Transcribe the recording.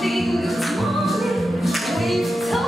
morning, good morning. We've talked